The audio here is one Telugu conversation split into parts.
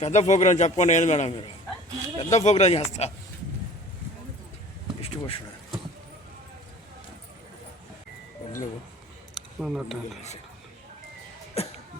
పెద్ద ప్రోగ్రాం చెప్పకుండా ఏంది మేడం మీరు? పెద్ద ప్రోగ్రాం చేస్తా.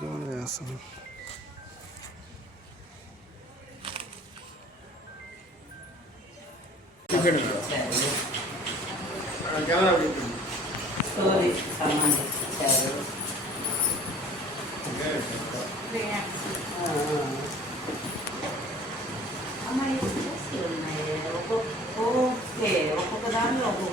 దేవుడు చేస్తాను. స్టోరీ సంబంధించారు.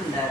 ఒక్కొక్క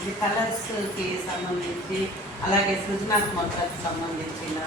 ఇది కలర్స్కి సంబంధించి అలాగే సృజనాత్మకతకు సంబంధించిన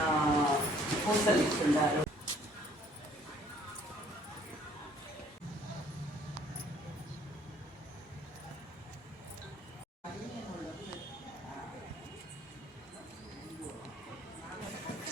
పూసలు ఇస్తున్నారు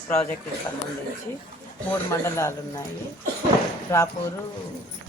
ప్రాజెక్టుకి సంబంధించి మూడు మండలాలు ఉన్నాయి. రాపూరు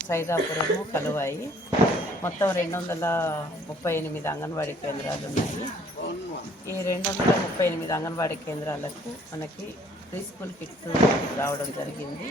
సైదాపురము కలువాయి. మొత్తం రెండు వందల ముప్పై ఎనిమిది అంగన్వాడీ కేంద్రాలు ఉన్నాయి ఈ రెండు వందల ముప్పై ఎనిమిది అంగన్వాడీ కేంద్రాలకు మనకి ప్రీ స్కూల్ కిట్ రావడం జరిగింది.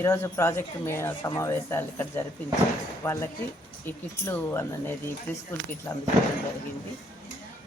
ఈరోజు ప్రాజెక్టు మే సమావేశాలు ఇక్కడ జరిపించి వాళ్ళకి ఈ కిట్లు అనేది ప్రీ స్కూల్ కిట్లు అందించడం జరిగింది.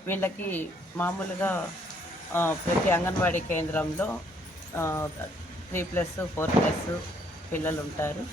వీళ్ళకి మామూలుగా ప్రతి అంగన్వాడీ కేంద్రంలో త్రీ ప్లస్ ఫోర్ ప్లస్ పిల్లలు ఉంటారు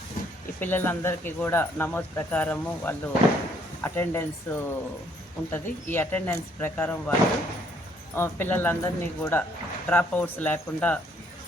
ఈ పిల్లలందరికీ కూడా నమోదు ప్రకారము వాళ్ళు అటెండెన్స్ ఉంటుంది. ఈ అటెండెన్స్ ప్రకారం వాళ్ళు పిల్లలందరినీ కూడా డ్రాప్ అవుట్స్ లేకుండా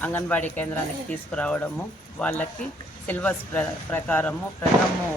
అంగన్వాడీ కేంద్రానికి తీసుకురావడము వాళ్ళకి సిలబస్ ప్ర ప్రకారము ప్రథము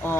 ఆ,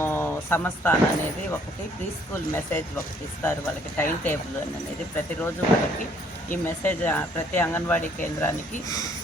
సంస్థాన్ అనేది ఒకటి ప్రీ స్కూల్ మెసేజ్ ఒకటి ఇస్తారు వాళ్ళకి టైం టేబుల్ అనేది ప్రతిరోజు వాళ్ళకి ఈ మెసేజ్ ప్రతి అంగన్వాడీ కేంద్రానికి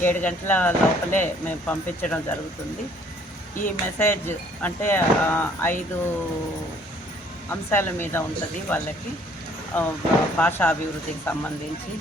ఏడు గంటల లోపలే మేము పంపించడం జరుగుతుంది. ఈ మెసేజ్ అంటే ఐదు అంశాల మీద ఉంటుంది వాళ్ళకి. భాషా అభివృద్ధికి సంబంధించి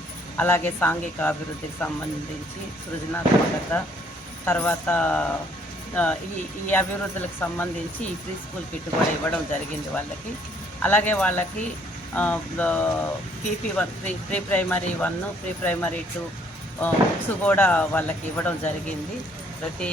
అలాగే సాంఘిక అభివృద్ధికి సంబంధించి సృజనాత్మకత తర్వాత ఈ ఈ అభివృద్ధులకు సంబంధించి ఈ ప్రీ స్కూల్ కిట్ కూడా ఇవ్వడం జరిగింది వాళ్ళకి. అలాగే వాళ్ళకి PP one pre pre primary one pre primary two books కూడా వాళ్ళకి ఇవ్వడం జరిగింది. ప్రతి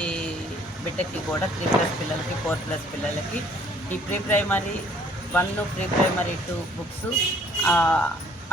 బిడ్డకి కూడా త్రీ ప్లస్ పిల్లలకి ఫోర్ ప్లస్ పిల్లలకి ఈ pre primary one pre primary two books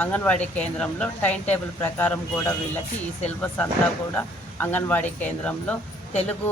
anganwadi కేంద్రంలో టైం టేబుల్ ప్రకారం కూడా వీళ్ళకి ఈ సిలబస్ అంతా కూడా అంగన్వాడీ కేంద్రంలో తెలుగు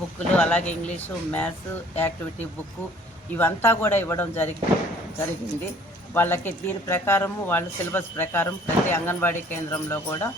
బుక్కులు అలాగే ఇంగ్లీషు మ్యాథ్స్ యాక్టివిటీ బుక్ ఇవంతా కూడా ఇవ్వడం జరిగి జరిగింది. వాళ్ళకి దీని ప్రకారము వాళ్ళు సిలబస్ ప్రకారం ప్రతి అంగన్వాడీ కేంద్రంలో కూడా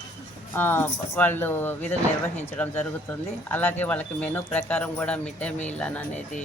వాళ్ళు విధులు నిర్వహించడం జరుగుతుంది. అలాగే వాళ్ళకి మెనూ ప్రకారం కూడా మిడ్ డే మీల్ అని అనేది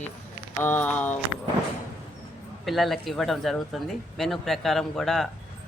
పిల్లలకి ఇవ్వడం జరుగుతుంది. మెనూ ప్రకారం కూడా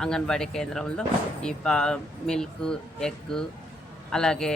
అంగన్వాడీ కేంద్రంలో ఈ పా మిల్క్ ఎగ్ అలాగే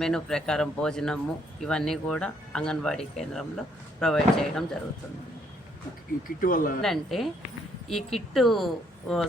మెనూ ప్రకారం భోజనము ఇవన్నీ కూడా అంగన్వాడీ కేంద్రంలో ప్రొవైడ్ చేయడం జరుగుతుంది. అంటే ఈ కిట్టు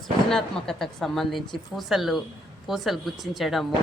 సృజనాత్మకతకు సంబంధించి పూసలు పూసలు గుచ్చించడము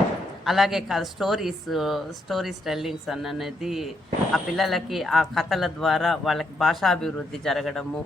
అలాగే స్టోరీస్ స్టోరీస్ టెల్లింగ్స్ అన్న అనేది ఆ పిల్లలకి ఆ కథల ద్వారా వాళ్ళకి భాషాభివృద్ధి జరగడము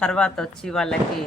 తర్వాత వచ్చి వాళ్ళకి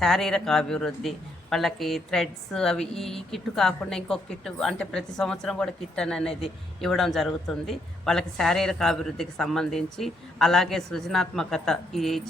శారీరక అభివృద్ధి వాళ్ళకి థ్రెడ్స్ అవి ఈ కిట్టు కిట్ కాకుండా ఇంకొక కిట్ అంటే ప్రతి సంవత్సరం కూడా కిట్ అని అనేది ఇవ్వడం జరుగుతుంది. వాళ్ళకి శారీరక అభివృద్ధికి సంబంధించి అలాగే సృజనాత్మకత ఈ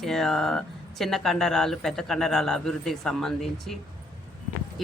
చిన్న కండరాలు పెద్ద కండరాల అభివృద్ధికి సంబంధించి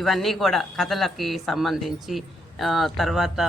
ఇవన్నీ కూడా కథలకి సంబంధించి తర్వాత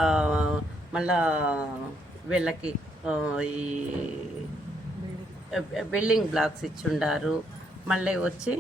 మళ్ళా వీళ్ళకి ఈ బిల్డింగ్ బ్లాక్స్ ఇచ్చిండారు. మళ్ళీ వచ్చి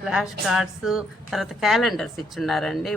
ఫ్లాష్ కార్డ్స్ తర్వాత క్యాలెండర్స్ ఇచ్చున్నారండి.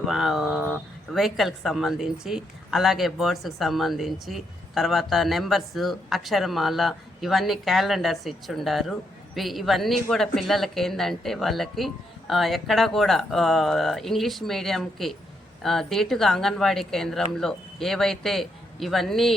వెహికల్కి సంబంధించి అలాగే బోర్డ్స్కి సంబంధించి తర్వాత నెంబర్స్ అక్షరమాల ఇవన్నీ క్యాలెండర్స్ ఇచ్చుండారు. ఇవన్నీ కూడా పిల్లలకి ఏంటంటే వాళ్ళకి ఎక్కడ ఎక్కడా కూడా ఇంగ్లీష్ మీడియంకి ఆ, ధీటుగా అంగన్వాడీ కేంద్రంలో ఏవైతే ఇవన్నీ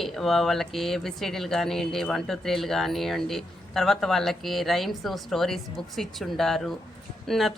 వాళ్ళకి ఏబిసిడీలు కానివ్వండి వన్ టూ త్రీలు కానివ్వండి తర్వాత వాళ్ళకి రైమ్స్ స్టోరీస్ బుక్స్ ఇచ్చుండారు.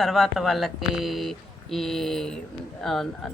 తర్వాత వాళ్ళకి ఈ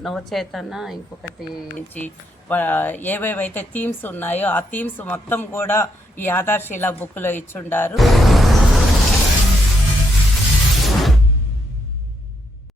నవచేతన ఇంకొకటి నుంచి ఏవేవైతే థీమ్స్ ఉన్నాయో ఆ థీమ్స్ మొత్తం కూడా ఈ ఆధార్శిలా బుక్లో ఇచ్చుండారు.